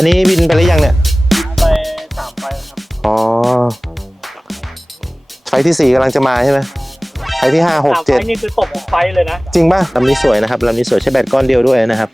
อันนี้บินไปหรือยังเนี่ย ไปสามไฟครับ อ๋อ ไฟที่สี่กำลังจะมาใช่ไหมไฟที่ห้าหกสามไฟเจ็ดนี่คือตกไฟเลยนะ จริงป่ะลำนี้สวยนะครับลำนี้สวยใช้แบตก้อนเดียวด้วยนะครับ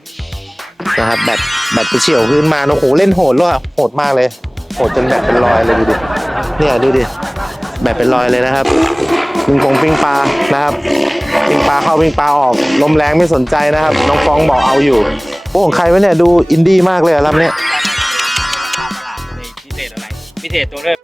นะครับแบตแบตไปเฉียวพื้นมาโอ้โหเล่นโหดเลยอะโหดมากเลย โหดจนแบตเป็นรอยเลยดูดิ เนี่ยดูดิ แบตเป็นรอยเลยนะครับปิงปองปิงปลานะครับปิงปลาเข้าปิงปลาออก ลมแรงไม่สนใจนะครับ น้องฟองบอกเอาอยู่ โอ้ของใครวะเนี่ยดูอินดี้มากเลยอะลำเนี้ย อะไรพิเศษตัวเริ่ม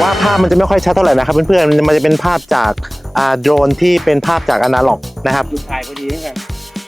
ว่าภาพมันจะไม่ค่อยชัดเท่าไหร่นะครับเพื่อนๆ มันจะเป็นภาพจากอ่าโดรนที่เป็นภาพจากอนาล็อกนะครับ ดูถ่ายพอดีเหมือนกัน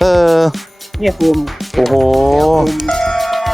เออ เนี่ยฟูมโอ้โห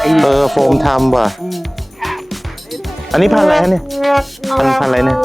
ไอ้เออโฟมทำว่ะอันนี้พันธุ์อะไรฮะเนี่ย พันธุ์พันธุ์อะไรเนี่ย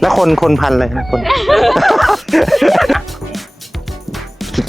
แล้วคนคนพันธุ์อะไรนะคน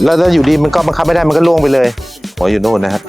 แล้วแล้วอยู่ดีมันก็บังคับไม่ได้มันก็ล่วงไปเลยโอ้ยอยู่โน่นนะครับ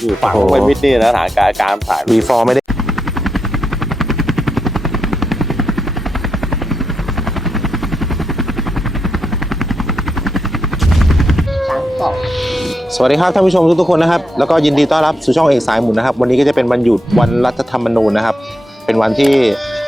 อยู่ฝั่งโอ้โหไปมิดนี่นะฐานการการถ่ายวีฟอร์ไม่ได้สวัสดีครับท่านผู้ชมทุกๆคนนะครับ แล้วก็ยินดีต้อนรับสู่ช่องเอกสายหมุนนะครับ วันนี้ก็จะเป็นวันหยุดวันรัฐธรรมนูญนะครับ เป็นวันที่อ่า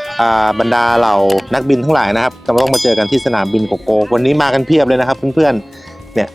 บรรดาเหล่านักบินทั้งหลายนะครับจะมาต้องมาเจอกันที่สนามบินโกโก้วันนี้มากันเพียบเลยนะครับเพื่อนๆเนี่ย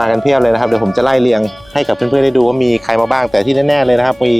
มากันเพียบเลยนะครับเดี๋ยวผมจะไล่เรียงให้กับเพื่อนๆได้ดูว่ามีใครมาบ้างแต่ที่แน่ๆเลยนะครับ มี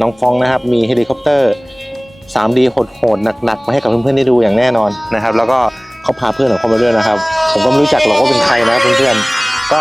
น้องฟองนะครับ มีเฮลิคอปเตอร์ 3D โหดๆหนักๆมาให้กับเพื่อนๆได้ดูอย่างแน่นอนนะครับ แล้วก็เขาพาเพื่อนของเขามาด้วยนะครับ ผมก็ไม่รู้จักหรอกว่าเป็นใครนะครับเพื่อนๆก็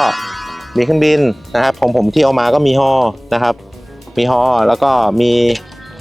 มีเครื่องบินนะครับของผมที่เอามาก็มีฮอนะครับ มีฮอแล้วก็มี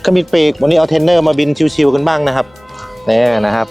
เครื่องบินปีกวันนี้เอาเทนเนอร์มาบินชิวๆกันบ้างนะครับนี่นะครับ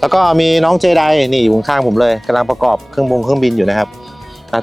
แล้วก็มีน้องเจไดนี่อยู่ข้างผมเลยกำลังประกอบเครื่องบงเครื่องบินอยู่นะครับ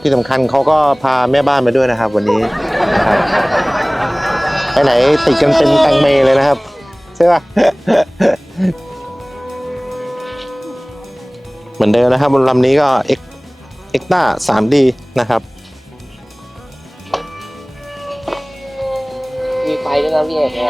ที่สำคัญเขาก็พาแม่บ้านมาด้วยนะครับ วันนี้ไปไหนติดกันเป็นแตงเมเลยนะครับใช่ป่ะเหมือนเดิมนะครับบนลำนี้ก็เอ็กเอ็กต้า 3D นะครับ มีไฟด้วยนะพี่เอกเนี่ย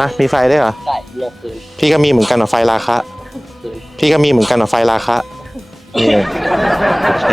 ฮะมีไฟด้วยเหรอ ใช่เรียกคืนพี่ก็มีเหมือนกันเหรอไฟราคะพี่ก็มีเหมือนกันเหรอไฟราคะนี่โอเค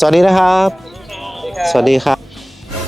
สวัสดีนะครับ สวัสดีครับ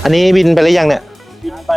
อันนี้บินไปหรือยังเนี่ย บินไป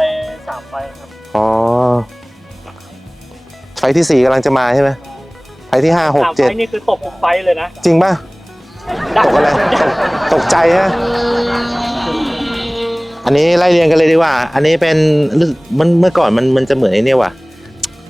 สามไฟครับอ๋อ ไฟที่สี่กำลังจะมาใช่ไหมไฟที่ห้าหกสามไฟเจ็ดนี่คือตกไฟเลยนะ จริงป่ะ ตกอะไรตกตกใจฮะอันนี้ไล่เรียงกันเลยดีกว่า อันนี้เป็นมันเมื่อก่อนมันมันจะเหมือนไอ้เนี่ยว่ะ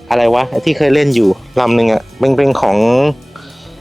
อะไรวะไอ้ที่เคยเล่นอยู่ลำหนึ่งอะเป็นเป็นของ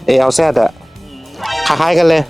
ALZ อะคล้ายๆกันเลย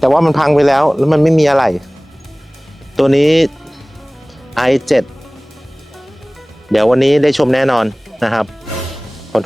แต่ว่ามันพังไปแล้ว แล้วมันไม่มีอะไร ตัวนี้ i7 เดี๋ยววันนี้ได้ชมแน่นอนนะครับ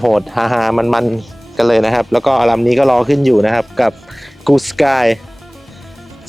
โหดๆฮาๆมันๆกันเลยนะครับ แล้วก็ลำนี้ก็รอขึ้นอยู่นะครับกับ กูสกาย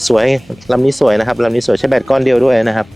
สวยลำนี้สวยนะครับลำนี้สวยใช้แบตก้อนเดียวด้วยนะครับ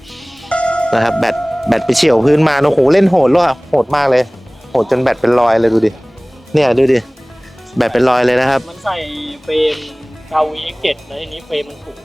นะครับแบตแบตไปเฉียวพื้นมาโอ้โหเล่นโหดเลยอะโหดมากเลยโหดจนแบตเป็นรอยเลยดูดิเนี่ยดูดิแบตเป็นรอยเลยนะครับ มันใส่เฟรมกาวีเอ็กเจ็ดแล้วทีนี้เฟรมมันถูก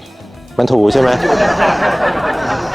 มันถูใช่ไหม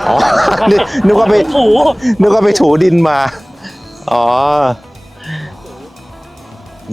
อ๋อนึกนึกว่าไปถูนึกว่าไปถูดินมา อ๋อ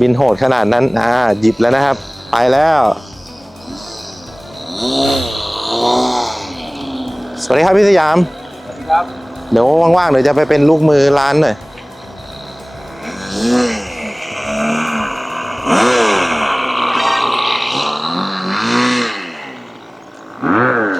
บินโหดขนาดนั้นอ่าหยิบแล้วนะครับ ไปแล้ว สวัสดีครับพี่สยามครับ เดี๋ยวว่างๆเดี๋ยวจะไปเป็นลูกมือร้านหน่อย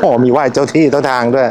โอ้มีไหว้เจ้าที่เจ้าทางด้วย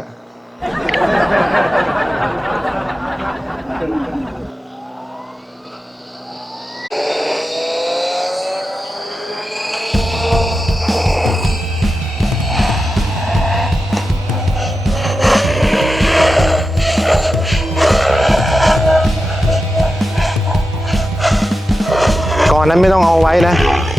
นั้นไม่ต้องเอาไว้นะ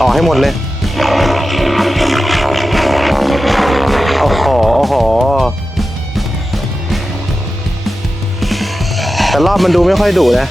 ออกให้หมดเลยโอ้โหโอ้โหแต่รอบมันดูไม่ค่อยดุนะ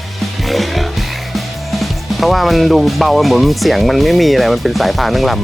เพราะว่ามันดูเบาเหมือนเสียงมันไม่มีอะไร มันเป็นสายพานทั้งลำ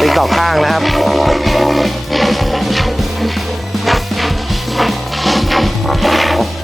ติ๊กตอกอกข้างนะครับ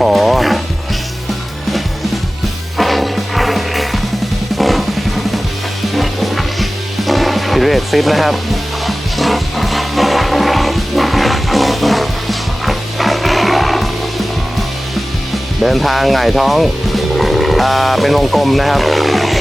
โอ้โหพิเรตฟิปนะครับ เดินทางหงายท้องอเป็นวงกลมนะครับ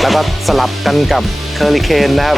แล้วก็สลับกันกับเคอริเคนนะครับ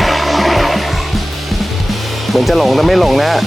เหมือนจะหลงแต่ไม่หลงนะฮะ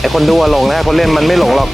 ไอคนดูอะหลงนะฮะคนเล่นมันไม่หลงหรอก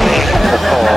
โอ้โห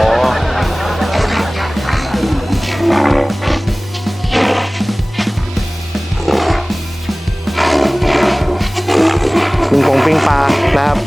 ปิงปงปิงปลานะครับ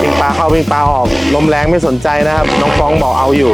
ปิงปลาเข้าปิงปลาออกลมแรงไม่สนใจนะครับ น้องฟองบอกเอาอยู่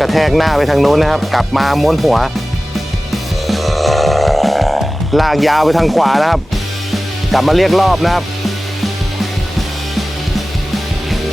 กระแทกหน้าไปทางนู้นนะครับ กลับมาม้วนหัว ลากยาวไปทางขวานะครับ กลับมาเรียกรอบนะครับ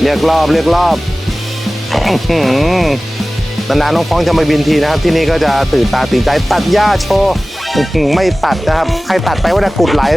เรียกรอบเรียกรอบนานๆน้องฟ้องจะมาบินทีนะครับ ที่นี่ก็จะตื่นตาตื่นใจตัดหญ้าโชว์ไม่ตัดนะครับ ใครตัดไปว่าจะกุดหลาย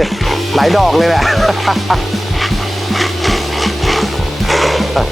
หลายดอกเลยแหละ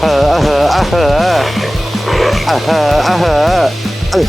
เออเออเออเออเออเออเออ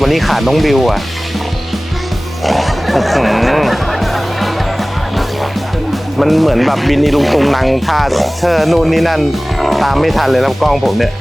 วันนี้ขาดน้องบิวอะ มันเหมือนแบบบินอีลุงตุงนังท่าเธอนู่นนี่นั่นตามไม่ทันเลยแล้วกล้องผมเนี่ย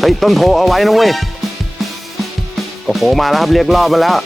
เฮ้ยต้นโพเอาไว้นะเว้ยโอ้โหมาแล้วครับเรียกรอบมาแล้ว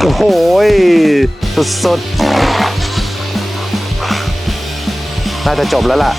โอ้โหสุดๆน่าจะจบแล้วล่ะ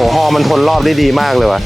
หฮอมันทนรอบได้ดีมากเลยวะ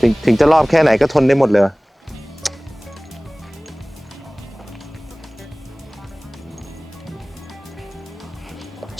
ถึงถึงจะรอบแค่ไหนก็ทนได้หมดเลยวะ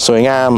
สวยงาม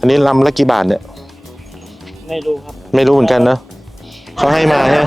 อันนี้ลำละกี่บาทเนี่ย ไม่รู้ครับ ไม่รู้เหมือนกันเนอะเขาให้มาใช่ไหม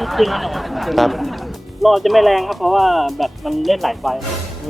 นิดนึงนะครับ รอจะไม่แรงครับ เพราะว่าแบตมันเล่นหลายไฟ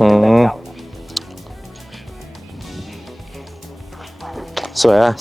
อืมแบตเก่าสวยอะ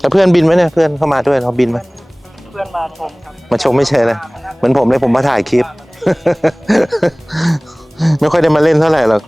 แล้วเพื่อนบินไหมเนี่ยเพื่อนเข้ามาด้วยเขาบินไหมเพื่อนมาชมครับมาชมไม่ใช่เลยเหมือนผมเลยผมมาถ่ายคลิป ไม่ค่อยได้มาเล่นเท่าไหร่หรอก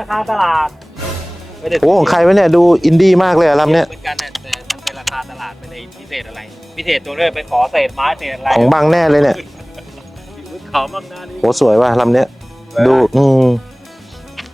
ราคาตลาดไม่ได้โอ้ของใครวะเนี่ยดูอินดี้มากเลยอะลำเนี่ย เหมือนกันนะแต่มันเป็นราคาตลาดไม่ได้พิเศษอะไรพิเศษตรงนี้ไปขอเศษไม้เศษอะไรของบางแน่เลยเนี่ยเขาบ้างหน้านี้โหสวยว่ะลำเนี้ย ดูอืม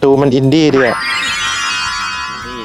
ดูมันอินดี้ดีอะนี่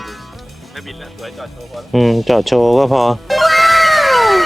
ไม่บินแล้วสวยจอดโชว์พอแล้วอืมจอดโชว์ก็พอ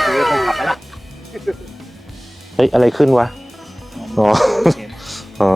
คือคนขับไปละเฮ้ยอะไรขึ้นวะอ๋ออ๋อ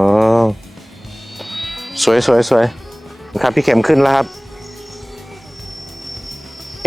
สวยสวยสวยครับพี่เข็มขึ้นแล้วครับ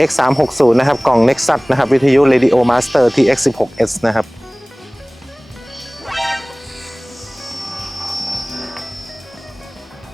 X 3 6 0 นะครับ กล่อง Nexus นะครับ วิทยุ Radio Master TX 16 S นะครับ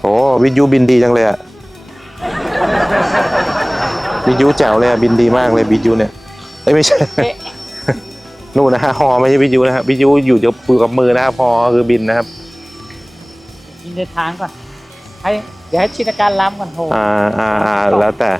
โอ้วิทยุบินดีจังเลยอะวิทยุแจ๋วเลยอะบินดีมากเลยวิทยุเนี่ยเอ้ยไม่ใช่ นู่นนะฮะฮอไม่ใช่วิทยุนะครับวิทยุอยู่กับอยู่กับมือนะครับฮอคือบินนะครับยินในทางก่อนให้เดี๋ยวให้ชินการล้ำก่อนโทรอ่าอ่าอ่าแล้วแต่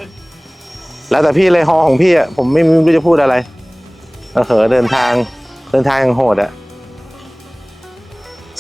แล้วแต่พี่เลยฮอของพี่อะผมไม่ไม่รู้จะพูดอะไรเออเหอะเดินทางเดินทางอย่างโหดอะ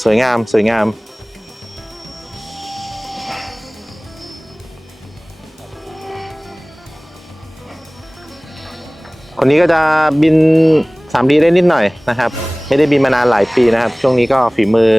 สวยงามสวยงาม คนนี้ก็จะบิน 3D ได้นิดหน่อยนะครับ ไม่ได้บินมานานหลายปีนะครับ ช่วงนี้ก็ฝีมือ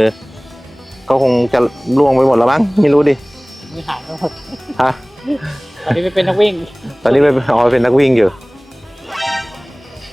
ก็คงจะล่วงไปหมดแล้วมั้งไม่รู้ดิมือหายไปหมดฮะ ตอนนี้ไปเป็นนักวิ่ง ตอนนี้ไปอ๋อเป็นนักวิ่งอยู่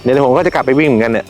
เดี๋ยวผมก็จะกลับไปวิ่งเหมือนกันเนี่ย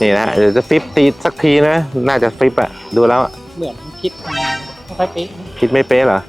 นี่นะฮะเดี๋ยวจะฟลิปตีสักทีนะ น่าจะฟลิปอะดูแล้วอะเหมือนคิดมันไม่ค่อยเป๊ะคิดไม่เป๊ะเหรอ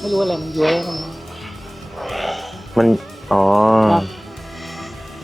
ไม่รู้อะไรมันย้วยมันมัน อ๋อ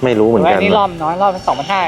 ไม่รู้เหมือนแต่กัว่านนี่รอบน้อยรอบเป็นสองพันห้า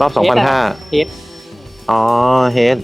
รอบสองพันห้าเทสอ๋อ เฮด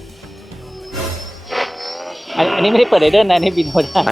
อันอันนี้ไม่ได้เปิดไดเดิลนะอันนี่บินโคได้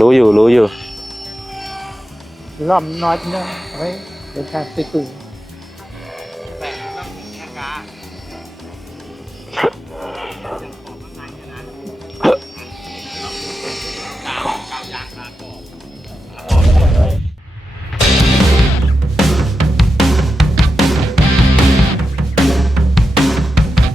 รู้อยู่รู้อยู่รอบน้อยทีนึงเอาไว้เดินทางติดตุ่มั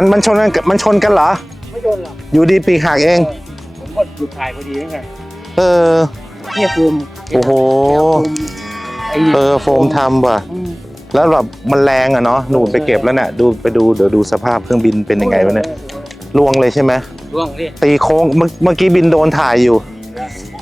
นมันชนกันมันชนกันเหรอ ไม่โดนหรอกอยู่ดีปีกหักเอง ผมก็หยุดถ่ายพอดีนั่นไงเออ เนี่ยฟูมโอ้โหไอ้เออโฟมทำว่ะ อืมแล้วแบบมันแรงอะเนาะหนูไปเก็บแล้วเนี่ยดูไปดูเดี๋ยวดูสภาพเครื่องบินเป็นยังไงวะเนี่ยล่วงเลยใช่ไหมร่วงดิตีโค้งเมื่อเมื่อกี้บินโดนถ่ายอยู่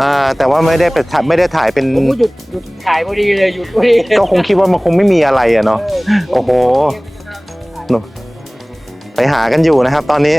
อ่าแต่ว่าไม่ได้ไปถ่ายไม่ได้ถ่ายเป็นผมก็หยุดหยุดถ่ายพอดีเลยหยุดพอดีเลยก็คงคิดว่ามันคงไม่มีอะไรอะเนาะ โอ้โห ไปหากันอยู่นะครับ ตอนนี้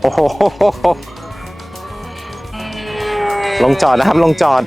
โอ้โหลงจอดนะครับ ลงจอด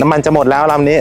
น้ำมันจะหมดแล้วลำนี้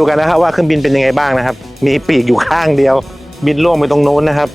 ดี๋ยวไปดูกันนะครับว่าเครื่องบินเป็นยังไงบ้างนะครับ มีปีกอยู่ข้างเดียว บินล่วงไปตรงโน้นนะครับ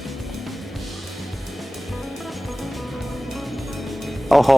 โอ้โห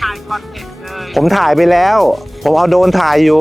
ถ่ายก่อนเสร็จเลยผมถ่ายไปแล้ว ผมเอาโดรนถ่ายอยู่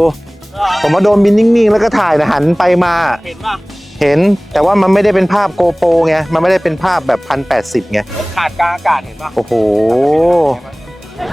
ผมเอาโดรนบินนิ่งๆ แล้วก็ถ่ายนะหันไปมา เห็นป่ะเห็น แต่ว่ามันไม่ได้เป็นภาพโกโปรไง มันไม่ได้เป็นภาพแบบพันแปดสิบไง ขาดกลางอากาศเห็นป่ะโอ้โห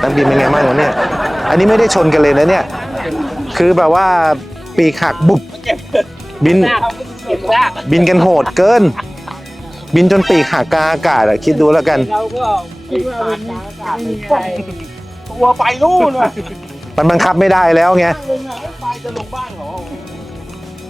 นักบินเป็นไงบ้างวะเนี่ย อันนี้ไม่ได้ชนกันเลยนะเนี่ย คือแบบว่าปีกหักบุบบินหน้าเขาเห็นหน้าบินกันโหดเกิน บินจนปีกหักกลางอากาศอะคิดดูแล้วกัน เราก็คิดว่ามันกลางอากาศไม่มีอะไรตัวไปนู่นว่ะมันบังคับไม่ได้แล้วไงเลยนะไฟจะลงบ้านเหรอ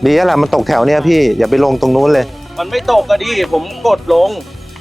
ดีแล้วล่ะมันตกแถวเนี้ยพี่อย่าไปลงตรงนู้นเลยมันไม่ตกก็ดีผมกดลง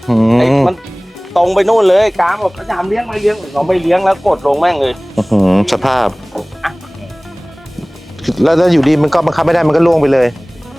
หืไอ้มมันตรงไปนู่นเลยกามบอกพยายามเลี้ยงไม่เลี้ยงเราไม่เลี้ยงแล้วกดลงแม่งเลย อื้อหือสภาพ แล้วแล้วอยู่ดีมันก็บังคับไม่ได้มันก็ล่วงไปเลย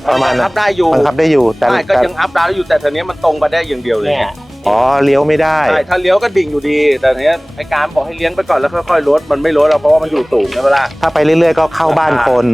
ประมาณบังนั้คันบได้อยู่บังคับได้อยู่แต่ไม่ก็แต่ยังอัพดาวได้อยู่แต่ทีนี้ยมันตรงไปได้อย่างเดียวเลยเนี่ย อ๋อเลี้ยวไม่ได้ใช่ถ้าเลี้ยวก็ดิ่งอยู่ดี แต่เนี้ยไอ้การบอกให้เลี้ยงไปก่อนแล้วค่อยๆลดมันไม่ลดแล้วเพราะว่ามันอยู่สูงใช่ไหมล่ะถ้าไปเรื่อยๆก็เข้าบ้านคน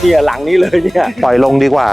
เนี่ยหลังนี้เลยเนี่ยปล่อยลงดีกว่า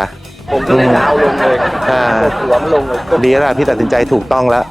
ผมก็เลยดาวลงเลยอ่ากดหัวมันลงเลยกดดีแล้วล่ะพี่ตัดสินใจถูกต้องแล้ว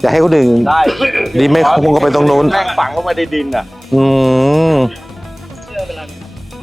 อย่าให้คนอื่น ได้ดีไม่คงก็ไปตรงนู้น แม่งฝังเข้ามาในดินอะ อืม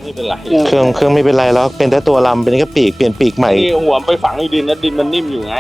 ไม่เป็นไรเครื่องเครื่องไม่เป็นไรแล้วเป็นแต่ตัวลำเป็นแค่ปีกเปลี่ยนปีกใหม่นี่หัวมันไปฝังในดินแล้วดินมันนิ่มอยู่ไง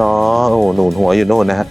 อ๋อโอ้โหหนุนหัวอยู่โน่นนะฮะ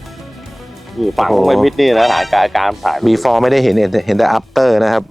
อยู่ฝังลงไปมิดนี่นะถ่ายการการถ่าย before ไม่ได้เห็นเห็นแต่เห็นแต่ after นะครับ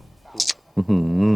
อื้อหือ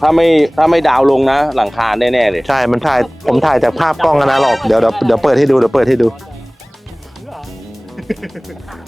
ถ้าไม่ถ้าไม่ดาวลงนะ หลังคาแน่ๆเลยใช่มันถ่ายผมถ่ายจากภาพกล้องอนาล็อกเดี๋ยวเดี๋ยวเดี๋ยวเปิดให้ดูเดี๋ยวเปิดให้ดู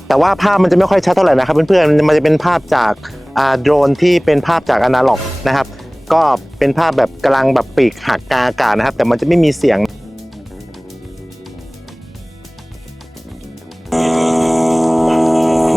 แต่ว่าภาพมันจะไม่ค่อยชัดเท่าไหร่นะครับเพื่อนๆมันจะเป็นภาพจากอ่า โดรนที่เป็นภาพจากอนาล็อกนะครับ ก็เป็นภาพแบบกำลังแบบปีกหักกลางอากาศนะครับ แต่มันจะไม่มีเสียง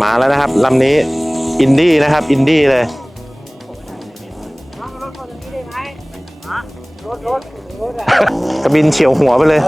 มาแล้วนะครับลำนี้อินดี้นะครับอินดี้เลยกระบินเฉียวหัวไปเลย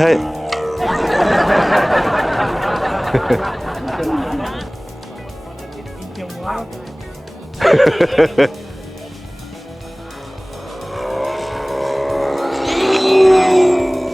เฮ้ย ม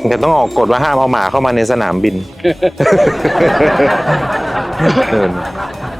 ันก็ต้องออกกฎว่าห้ามเอาหมาเข้ามาในสนามบิน เออ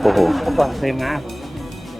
โอ้โห ก่อนเคยมา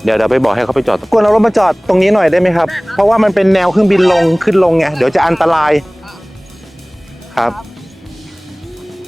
เดี๋ยวเดี๋ยวไปบอกให้เขาไปจอดกวนเอารถมาจอดตรงนี้หน่อยได้ไหมครับ เพราะว่ามันเป็นแนวเครื่องบินลงขึ้นลงไงเดี๋ยวจะอันตรายครับ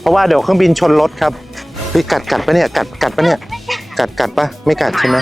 เพราะว่าเดี๋ยวเครื่องบินชนรถครับเฮ้ยกัดกัดปะเนี่ยกัดกัดปะเนี่ย กัดกัดปะไม่กัดใช่ไหม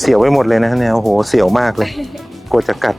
เสียวไปหมดเลยนะเนี่ยโอ้โหเสียวมากเลย กลัวจะกัด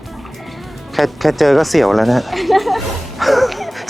แค่แค่เจอก็เสียวแล้วนะ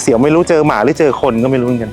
เสียวไม่รู้เจอหมาหรือเจอคนก็ไม่รู้เหมือนกัน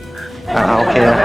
อ่าโอเคนะ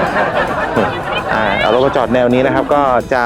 อ่าเอารถมาจอดแนวนี้นะครับ ก็จะ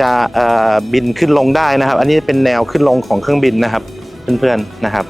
จะเอ่อบินขึ้นลงได้นะครับ อันนี้เป็นแนวขึ้นลงของเครื่องบินนะครับ เพื่อนๆนะครับ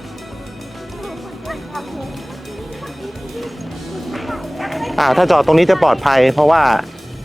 อ่าถ้าจอดตรงนี้จะปลอดภัย เพราะว่า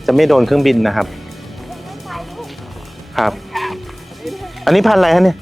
จะไม่โดนเครื่องบินนะครับ ครับ อันนี้พันธุ์อะไรฮะเนี่ย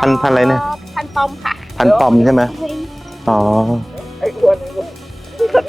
พันพันอะไรเนี่ย พันปอมค่ะ พันธุ์ปอมใช่ไหมอ๋อ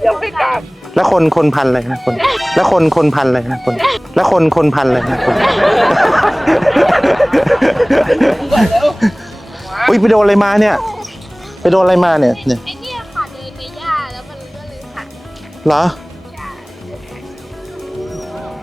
ยังไม่กล้าแล้วคนคนพันธุ์อะไรนะคน แล้วคนคนพันธุ์อะไรนะคน แล้วคนคนพันธุ์อะไรนะคนอุ้ยไปโดนอะไรมาเนี่ย ไปโดนอะไรมาเนี่ยเนี่ย เหรอ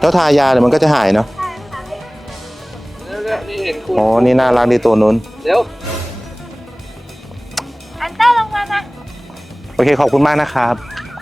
แล้วทายาเดี๋ยวมันก็จะหายเนาะใช่ค่ะนี่เห็นคุณอ๋อนี่น่ารักดีตัวนู้นเดี๋ยวอันเต้าลงมานะโอเคขอบคุณมากนะครับ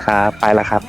ครับไปแล้วครับ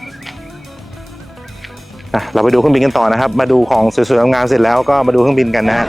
อะเราไปดูเครื่องบินกันต่อนะครับ มาดูของสวยๆงามๆเสร็จแล้วก็มาดูเครื่องบินกันนะฮะ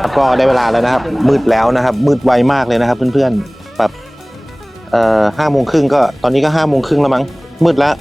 ครับก็ได้เวลาแล้วนะครับ มืดแล้วนะครับ มืดไวมากเลยนะครับ เพื่อนๆแบบ เอ่อห้าโมงครึ่งก็ตอนนี้ก็ห้าโมงครึ่งแล้วมั้งมืดแล้ว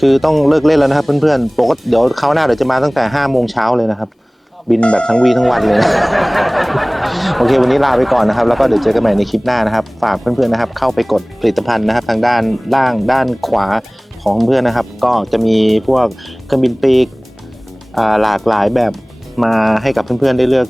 คือต้องเลิกเล่นแล้วนะครับเพื่อนๆปกติเดี๋ยวคราวหน้าเดี๋ยวจะมาตั้งแต่ห้าโมงเช้าเลยนะครับ บินแบบทั้งวีทั้งวันเลยนะโอเค วันนี้ลาไปก่อนนะครับ แล้วก็เดี๋ยวเจอกันใหม่ในคลิปหน้านะครับ ฝากเพื่อนๆนะครับ เข้าไปกดผลิตภัณฑ์นะครับ ทางด้านล่างด้านขวาของเพื่อนนะครับ ก็จะมีพวกเครื่องบินปีกอ่าหลากหลายแบบมาให้กับเพื่อนๆได้เลือก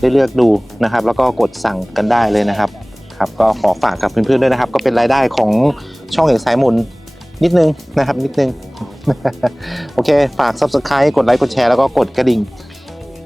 ได้เลือกดูนะครับ แล้วก็กดสั่งกันได้เลยนะครับ ครับก็ขอฝากกับเพื่อนๆด้วยนะครับ ก็เป็นรายได้ของช่องเอกสายหมุนนิดนึงนะครับนิดนึง โอเค ฝาก subscribe กดไลค์กดแชร์แล้วก็กดกระดิ่ง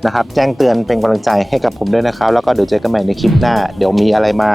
นะครับ แจ้งเตือนเป็นกำลังใจให้กับผมด้วยนะครับ แล้วก็เดี๋ยวเจอกันใหม่ในคลิปหน้า เดี๋ยวมีอะไรมา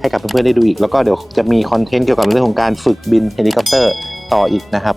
ให้กับเพื่อนๆได้ดูอีก แล้วก็เดี๋ยวจะมีคอนเทนต์เกี่ยวกับเรื่องของการฝึกบินเฮลิคอปเตอร์ต่ออีกนะครับ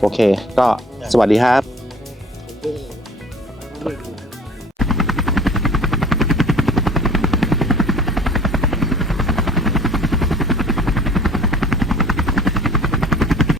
โอเค ก็สวัสดีครับ